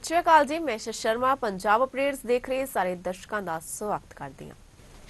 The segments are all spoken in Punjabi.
ਸਤਿ ਸ਼੍ਰੀ ਅਕਾਲ ਜੀ। ਮੈਂ ਸ਼ਰਮਾ ਪੰਜਾਬ ਅਪਡੇਟਸ ਦੇਖ ਰਹੇ ਸਾਰੇ ਦਰਸ਼ਕਾਂ ਦਾ ਸਵਾਗਤ ਕਰਦੀ ਹਾਂ।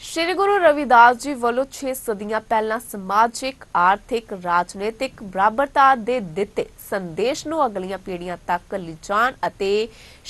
ਸ਼੍ਰੀ ਗੁਰੂ ਰਵਿਦਾਸ ਜੀ ਵੱਲੋਂ 6 ਸਦੀਆਂ ਪਹਿਲਾਂ ਸਮਾਜਿਕ, ਆਰਥਿਕ, ਰਾਜਨੀਤਿਕ ਬਰਾਬਰਤਾ ਦੇ ਦਿੱਤੇ ਸੰਦੇਸ਼ ਨੂੰ ਅਗਲੀਆਂ ਪੀੜ੍ਹੀਆਂ ਤੱਕ ਲਿਜਾਣ ਅਤੇ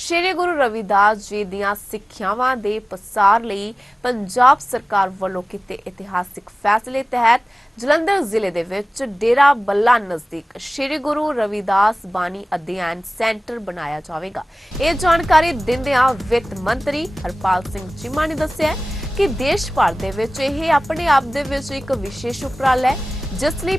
ਸ਼੍ਰੀ ਗੁਰੂ ਰਵਿਦਾਸ ਜੀ ਦੀਆਂ ਸਿੱਖਿਆਵਾਂ ਦੇ ਪਸਾਰ ਲਈ ਪੰਜਾਬ ਸਰਕਾਰ ਵੱਲੋਂ ਕੀਤੇ ਇਤਿਹਾਸਿਕ ਫੈਸਲੇ ਤਹਿਤ ਜਲੰਧਰ ਜ਼ਿਲ੍ਹੇ ਦੇ ਵਿੱਚ ਡੇਰਾ ਬੱਲਾ ਨਜ਼ਦੀਕ ਸ਼੍ਰੀ ਗੁਰੂ ਰਵਿਦਾਸ ਬਾਣੀ ਅਧਿਐਨ ਸੈਂਟਰ ਬਣਾਇਆ ਜਾਵੇਗਾ। ਇਹ ਜਾਣਕਾਰੀ ਦਿੰਦਿਆਂ ਵਿੱਤ ਮੰਤਰੀ ਹਰਪਾਲ ਸਿੰਘ ਚੀਮਾ ਨੇ ਦੱਸਿਆ ਕਿ ਦੇਸ਼ ਭਰ ਦੇ ਵਿੱਚ ਇਹ ਆਪਣੇ ਆਪ ਦੇ ਵਿੱਚ ਇੱਕ ਵਿਸ਼ੇਸ਼ ਉਪਰਾਲਾ ਹੈ, ਜਿਸ ਲਈ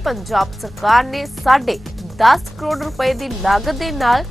ਪੰਜਾਬ ਸਰਕਾਰ ਨੇ ਸਾਢੇ 10 ਕਰੋੜ ਰੁਪਏ ਦੀ ਲਾਗਤ ਦੇ ਨਾਲ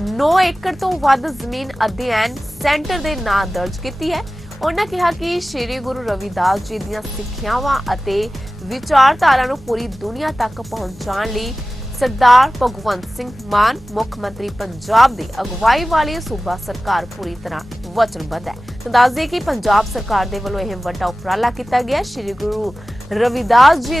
9 ਏਕੜ ਤੋਂ ਵੱਧ ਜ਼ਮੀਨ ਅਧਿਐਨ ਸੈਂਟਰ ਦੇ ਨਾਂ ਦਰਜ ਕੀਤੀ ਹੈ। ਉਹਨਾਂ ਕਿਹਾ ਕਿ ਸ਼੍ਰੀ ਗੁਰੂ ਰਵਿਦਾਸ ਜੀ ਦੀਆਂ ਸਿੱਖਿਆਵਾਂ ਅਤੇ ਵਿਚਾਰਧਾਰਾ ਨੂੰ ਪੂਰੀ ਦੁਨੀਆ ਤੱਕ ਪਹੁੰਚਾਉਣ ਲਈ ਸਰਦਾਰ ਭਗਵੰਤ ਸਿੰਘ ਮਾਨ, ਮੁੱਖ ਮੰਤਰੀ ਪੰਜਾਬ ਦੀ ਅਗਵਾਈ ਵਾਲੀ ਸੂਬਾ ਸਰਕਾਰ ਪੂਰੀ ਤਰ੍ਹਾਂ ਵਚਨਬੱਧ ਹੈ। ਤਾਂ ਦੱਸ ਦਈਏ ਕਿ ਪੰਜਾਬ ਸਰਕਾਰ ਦੇ ਵੱਲੋਂ ਇਹ ਵੱਡਾ ਉਪਰਾਲਾ ਕੀਤਾ ਗਿਆ। ਸ਼੍ਰੀ ਗੁਰੂ ਰਵਿਦਾਸ ਜੀ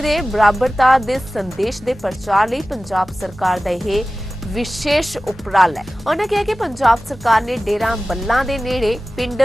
ਦੇ ਬਰਾਬਰਤਾ ਦੇ ਸੰਦੇਸ਼ ਦੇ ਪ੍ਰਚਾਰ ਲਈ ਪੰਜਾਬ ਸਰਕਾਰ ਦਾ ਇਹ ਵਿਸ਼ੇਸ਼ ਉਪਰਾਲਾ ਹੈ। ਉਹਨਾਂ ਕਿਹਾ ਕਿ ਪੰਜਾਬ ਸਰਕਾਰ ਨੇ ਡੇਰਾ ਬੱਲਾਂ ਦੇ ਨੇੜੇ ਪਿੰਡ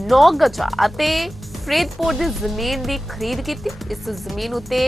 ਨੌਗਜਾ ਅਤੇ ਫਰੀਦਪੁਰ ਦੀ ਜ਼ਮੀਨ ਦੀ ਖਰੀਦ ਕੀਤੀ। ਇਸ ਜ਼ਮੀਨ ਉਤੇ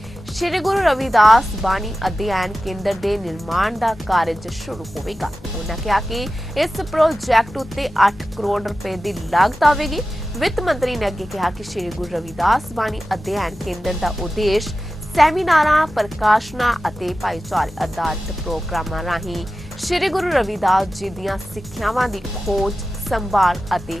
ਸ਼੍ਰੀ ਗੁਰੂ ਰਵਿਦਾਸ ਬਾਣੀ ਅਧਿਐਨ ਕੇਂਦਰ ਦੇ ਨਿਰਮਾਣ ਦਾ ਕਾਰਜ ਸ਼ੁਰੂ ਹੋਵੇਗਾ। ਉਹਨਾਂ ਕਿਹਾ ਕਿ ਇਸ ਪ੍ਰੋਜੈਕਟ ਉਤੇ 8 ਕਰੋੜ ਰੁਪਏ ਦੀ ਲਾਗਤ ਆਵੇਗੀ। ਵਿੱਤ ਮੰਤਰੀ ਨੇ ਅੱਗੇ ਕਿਹਾ ਕਿ ਸ਼੍ਰੀ ਗੁਰੂ ਰਵਿਦਾਸ ਬਾਣੀ ਅਧਿਐਨ ਕੇਂਦਰ ਦਾ ਉਦੇਸ਼ ਸੈਮੀਨਾਰਾਂ, ਪ੍ਰਕਾਸ਼ਨਾਂ ਅਤੇ ਭਾਈਚਾਰੇ ਆਧਾਰਿਤ ਪ੍ਰੋਗਰਾਮਾਂ ਰਾਹੀਂ ਸ਼੍ਰੀ ਗੁਰੂ ਰਵਿਦਾਸ ਜੀ ਦੀਆਂ ਸਿੱਖਿਆਵਾਂ ਦੀ ਖੋਜ, ਸੰਭਾਲ ਅਤੇ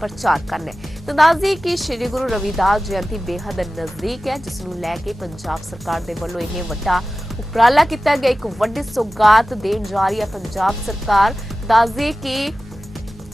ਪ੍ਰਚਾਰ ਕਰਨਾ ਹੈ। ਤਾਂ ਕਿ ਸ਼੍ਰੀ ਗੁਰੂ ਰਵਿਦਾਸ ਜਯੰਤੀ ਬੇਹੱਦ ਨਜ਼ਦੀਕ ਹੈ, ਜਿਸ ਨੂੰ ਲੈ ਕੇ ਪੰਜਾਬ ਸਰਕਾਰ ਦੇ ਵੱਲੋਂ ਇਹ ਵੱਡਾ ਉਪਰਾਲਾ ਕੀਤਾ ਗਿਆ। ਇੱਕ ਵੱਡੀ ਸੌਗਾਤ ਦੇਣ ਜਾ ਰਹੀ ਹੈ ਪੰਜਾਬ ਸਰਕਾਰ। ਦੱਸਦੀ ਕਿ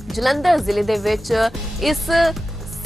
ਜਲੰਧਰ ਜ਼ਿਲ੍ਹੇ ਦੇ ਵਿੱਚ ਇਸ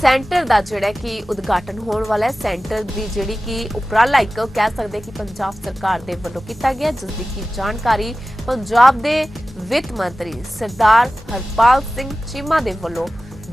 ਸੈਂਟਰ ਦਾ ਜਿਹੜਾ ਕਿ ਉਦਘਾਟਨ ਹੋਣ ਵਾਲਾ ਹੈ। ਸੈਂਟਰ ਦੀ ਜਿਹੜੀ ਕਿ ਉਪਰਾਲਾ ਇੱਕ ਕਹਿ ਸਕਦੇ ਕਿ ਪੰਜਾਬ ਸਰਕਾਰ ਦੇ ਵੱਲੋਂ ਕੀਤਾ ਗਿਆ, ਜਿਸ ਦੀ ਕੀ ਜਾਣਕਾਰੀ ਪੰਜਾਬ ਦੇ ਵਿੱਤ ਮੰਤਰੀ ਸਰਦਾਰ ਹਰਪਾਲ ਸਿੰਘ ਚੀਮਾ ਦੇ ਵੱਲੋਂ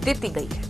ਦਿੱਤੀ ਗਈ ਹੈ।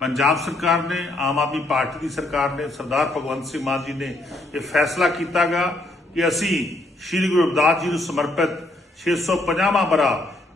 ਪੰਜਾਬ ਸਰਕਾਰ ਨੇ, ਆਮ ਆਦਮੀ ਪਾਰਟੀ ਦੀ ਸਰਕਾਰ ਨੇ, ਸਰਦਾਰ ਭਗਵੰਤ ਸਿੰਘ ਮਾਨ ਜੀ ਨੇ ਇਹ ਫੈਸਲਾ ਕੀਤਾਗਾ ਕਿ ਅਸੀਂ ਸ੍ਰੀ ਗੁਰੂ ਰਵਿਦਾਸ ਜੀ ਨੂੰ ਸਮਰਪਿਤ 650ਵਾਂ ਬਰਾ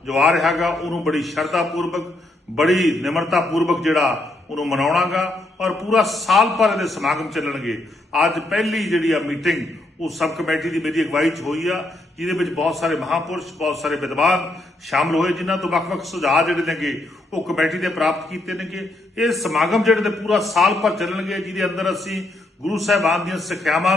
ਜੋ ਆ ਰਿਹਾਗਾ ਉਹਨੂੰ ਬੜੀ ਸ਼ਰਧਾ ਪੂਰਵਕ ਬੜੀ ਨਿਮਰਤਾ ਪੂਰਵਕ ਜਿਹੜਾ ਉਹਨੂੰ ਮਨਾਉਣਾਗਾ ਔਰ ਪੂਰਾ ਸਾਲ ਭਰ ਇਹਦੇ ਸਮਾਗਮ ਚੱਲਣਗੇ। ਅੱਜ ਪਹਿਲੀ ਜਿਹੜੀ ਆ ਮੀਟਿੰਗ ਉਹ ਸਬ ਕਮੇਟੀ ਦੀ ਮੇਰੀ ਅਗਵਾਈ 'ਚ ਹੋਈ ਆ, ਜਿਹਦੇ ਵਿੱਚ ਬਹੁਤ ਸਾਰੇ ਮਹਾਪੁਰਸ਼, ਬਹੁਤ ਸਾਰੇ ਵਿਦਵਾਨ ਸ਼ਾਮਲ ਹੋਏ, ਜਿਨ੍ਹਾਂ ਤੋਂ ਵੱਖ-ਵੱਖ ਸੁਝਾਅ ਜਿਹੜੇ ਨੇਗੇ ਉਹ ਕਮੇਟੀ ਦੇ ਪ੍ਰਾਪਤ ਕੀਤੇ ਨੇਗੇ। ਇਹ ਸਮਾਗਮ ਜਿਹੜੇ ਨੇ ਪੂਰਾ ਸਾਲ ਭਰ ਚੱਲਣਗੇ, ਜਿਹਦੇ ਅੰਦਰ ਅਸੀਂ ਗੁਰੂ ਸਾਹਿਬਾਨ ਦੀਆਂ ਸਿੱਖਿਆਵਾਂ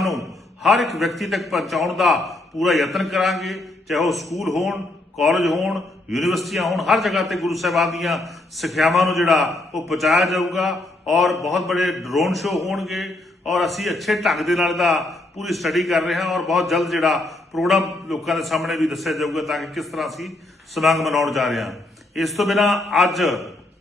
ਨੂੰ ਹਰ ਇੱਕ ਵਿਅਕਤੀ ਤੱਕ ਪਹੁੰਚਾਉਣ ਦਾ ਪੂਰਾ ਯਤਨ ਕਰਾਂਗੇ, ਚਾਹੇ ਉਹ ਸਕੂਲ ਹੋਣ ਕਾਲਜ ਹੋਣ, ਯੂਨੀਵਰਸਿਟੀਆਂ ਹੋਣ, ਹਰ ਜਗ੍ਹਾ ਤੇ ਗੁਰੂ ਸਾਹਿਬਾਨ ਦੀਆਂ ਸਿੱਖਿਆਵਾਂ ਨੂੰ ਜਿਹੜਾ ਉਹ ਪਹੁੰਚਾਇਆ ਜਾਊਗਾ ਔਰ ਬਹੁਤ ਬੜੇ ਡਰੋਨ ਸ਼ੋਅ ਹੋਣਗੇ ਔਰ ਅਸੀਂ ਅੱਛੇ ਢੰਗ ਦੇ ਨਾਲ ਦਾ ਪੂਰੀ ਸਟੱਡੀ ਕਰ ਰਹੇ ਹਾਂ ਔਰ ਬਹੁਤ ਜਲਦ ਜਿਹੜਾ ਪ੍ਰੋਗਰਾਮ ਲੋਕਾਂ ਦੇ ਸਾਹਮਣੇ ਵੀ ਦੱਸਿਆ ਜਾਊਗਾ ਤਾਂ ਕਿ ਕਿਸ ਤਰ੍ਹਾਂ ਅਸੀਂ ਸਮਾਗਮ ਮਨਾਉਣ ਜਾ ਰਹੇ ਹਾਂ। ਇਸ ਤੋਂ ਬਿਨਾ ਅੱਜ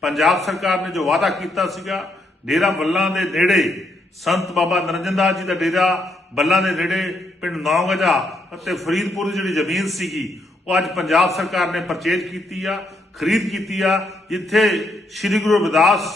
ਪੰਜਾਬ ਸਰਕਾਰ ਨੇ ਜੋ ਵਾਅਦਾ ਕੀਤਾ ਸੀਗਾ, ਡੇਰਾ ਬੱਲਾਂ ਦੇ ਨੇੜੇ ਸੰਤ ਬਾਬਾ ਨਰਿੰਦਰ ਦਾਸ ਜੀ ਦਾ ਡੇਰਾ ਬੱਲਾਂ ਦੇ ਨੇੜੇ ਪਿੰਡ ਨੌਗਜਾ ਅਤੇ ਫਰੀਦਪੁਰ ਦੀ ਜਿਹੜੀ ਜ਼ਮੀਨ ਸੀਗੀ ਉਹ ਅੱਜ ਪੰਜਾਬ ਸਰਕਾਰ ਨੇ ਪਰਚੇਜ ਕੀਤੀ ਆ, ਖਰੀਦ ਕੀਤੀ ਆ, ਜਿੱਥੇ ਸ੍ਰੀ ਗੁਰੂ ਰਵਿਦਾਸ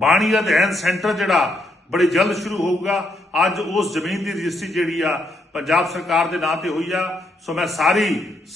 ਬਾਣੀ ਅਧਿਐਨ ਸੈਂਟਰ ਜਿਹੜਾ ਬੜੀ ਜਲਦ ਸ਼ੁਰੂ ਹੋਊਗਾ। ਅੱਜ ਉਸ ਜ਼ਮੀਨ ਦੀ ਰਜਿਸਟਰੀ ਜਿਹੜੀ ਆ ਪੰਜਾਬ ਸਰਕਾਰ ਦੇ ਨਾਂ ਤੇ ਹੋਈ ਆ। ਸੋ ਮੈਂ ਸਾਰੀ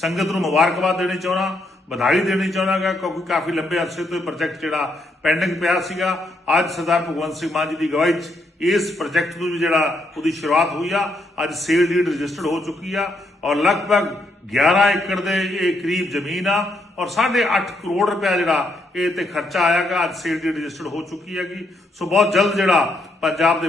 ਸੰਗਤ ਨੂੰ ਮੁਬਾਰਕਬਾਦ ਦੇਣੀ ਚਾਹੁੰਦਾ, ਵਧਾਈ ਦੇਣੀ ਚਾਹੁੰਦਾਗਾ, ਕਿਉਂਕਿ ਕਾਫੀ ਲੰਬੇ ਅਰਸੇ ਤੋਂ ਇਹ ਪ੍ਰੋਜੈਕਟ ਜਿਹੜਾ ਪੈਂਡਿੰਗ ਪਿਆ ਸੀਗਾ। ਅੱਜ ਸਰਦਾਰ ਭਗਵੰਤ ਸਿੰਘ ਮਾਨ ਜੀ ਦੀ ਅਗਵਾਈ 'ਚ ਇਸ ਪ੍ਰੋਜੈਕਟ ਨੂੰ ਵੀ ਜਿਹੜਾ ਉਹਦੀ ਸ਼ੁਰੂਆਤ ਹੋਈ ਆ, ਅੱਜ ਸੇਲ ਡੀਡ ਰਜਿਸਟਰਡ ਹੋ ਚੁੱਕੀ ਆ ਔਰ ਲਗਭਗ 11 ਏਕੜ ਦੇ ਇਹ ਕਰੀਬ ਜ਼ਮੀਨ ਆ ਔਰ 8.5 ਕਰੋੜ ਰੁਪਇਆ ਜਿਹੜਾ ਇਹ ਤੇ ਖਰਚਾ ਆਇਆਗਾ ਅੱਜ ਸੇਲ ਡੀਡ ਰਜਿਸਟਰਡ ਹੋ ਚੁੱਕੀ ਹੈਗੀ। ਸੋ ਬਹੁਤ ਜਲਦ ਜਿਹੜਾ ਪੰਜਾਬ ਦੇ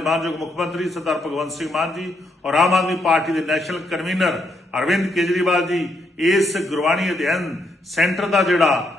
ਮਾਨਯੋਗ ਮੁੱਖ ਮੰਤਰੀ ਸਰਦਾਰ ਭਗਵੰਤ ਸਿੰਘ ਮਾਨ ਜੀ ਔਰ ਆਮ ਆਦਮੀ ਪਾਰਟੀ ਦੇ ਨੈਸ਼ਨਲ ਕਨਵੀਨਰ ਅਰਵਿੰਦ ਕੇਜਰੀਵਾਲ ਜੀ ਇਸ ਗੁਰਬਾਣੀ ਅਧਿਐਨ ਸੈਂਟਰ ਦਾ ਜਿਹੜਾ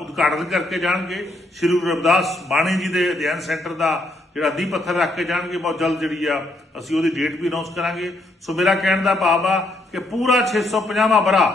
ਉਦਘਾਟਨ ਕਰਕੇ ਜਾਣਗੇ। ਸ਼੍ਰੀ ਗੁਰੂ ਰਵਿਦਾਸ ਬਾਣੀ ਜੀ ਦੇ ਅਧਿਐਨ ਸੈਂਟਰ ਦਾ ਜਿਹੜਾ ਨੀਂਹ ਪੱਥਰ ਰੱਖ ਕੇ ਜਾਣਗੇ, ਬਹੁਤ ਜਲਦ ਜਿਹੜੀ ਆ, ਅਸੀਂ ਉਹਦੀ ਡੇਟ ਵੀ ਅਨਾਉਂਸ ਕਰਾਂਗੇ। ਸੋ ਮੇਰਾ ਕਹਿਣ ਦਾ ਭਾਵ ਆ ਕਿ ਪੂਰਾ 650ਵਾਂ ਬਰਾ,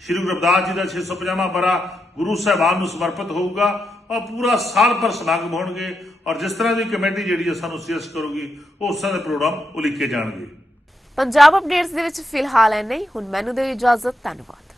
ਸ਼੍ਰੀ ਗੁਰੂ ਰਵਿਦਾਸ ਜੀ ਦਾ 650ਵਾਂ ਬਰਾ ਗੁਰੂ ਸਾਹਿਬਾਨ ਨੂੰ ਸਮਰਪਿਤ ਹੋਊਗਾ ਔਰ ਪੂਰਾ ਸਾਲ ਭਰ ਸਮਾਗਮ ਹੋਣਗੇ ਔਰ ਜਿਸ ਤਰ੍ਹਾਂ ਦੀ ਕਮੇਟੀ ਜਿਹੜੀ ਆ ਸਾਨੂੰ ਸੁਜੈਸਟ ਕਰੂਗੀ, ਉਹ ਉਸ ਤਰ੍ਹਾਂ ਦੇ ਪ੍ਰੋਗਰਾਮ ਉਲੀਕੇ ਜਾਣਗੇ। ਪੰਜਾਬ ਅਪਡੇਟਸ ਦੇ ਵਿੱਚ ਫਿਲਹਾਲ ਐ ਨਹੀਂ ਹੁਣ ਮੈਨੂੰ ਦਿਓ ਇਜਾਜ਼ਤ। ਧੰਨਵਾਦ।